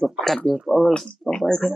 Bukan di follow apa itu?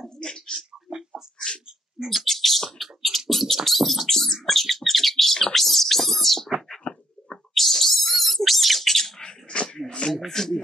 Ini video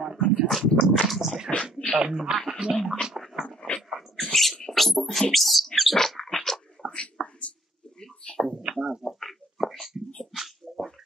Um,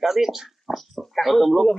David, tuần lúc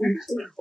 Thank you.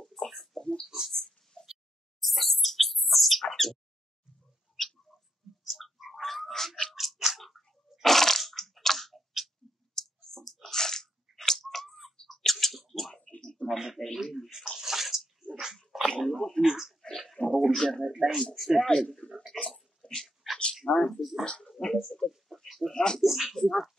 Warum ist er klein?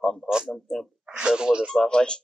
Komm, komm, nimm der Ruhe, das war falsch.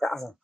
Ja, also.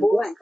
Bố này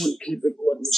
mình it phải quần mình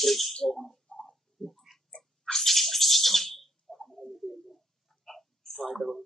phải đâu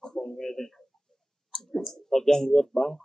Không nghe đây. Có chân rớt báo.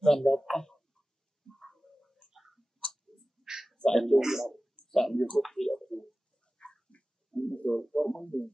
Làm đọc. Phải chung lắm. Sạm như khúc thì ở chung. Rồi có món đường.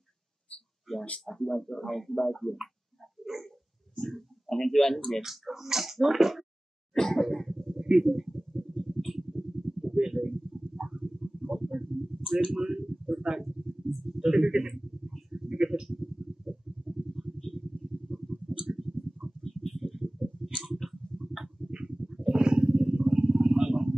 Dạ, chị ba cho hai, chị ba chuyện. Kangen jiwa aja.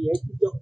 Ya, itu jauh.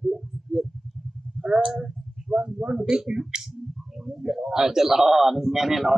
Ah, one one big Ờ, à, cho lo nghe này lo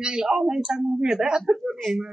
ngay lo ngay trong người ta thích cái này mà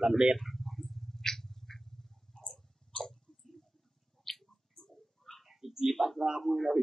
làm đẹp chỉ bắt ra mua đâu để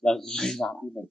là người làm như mình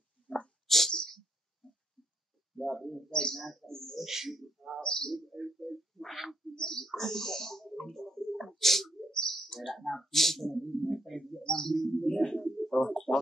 Thôi, cháu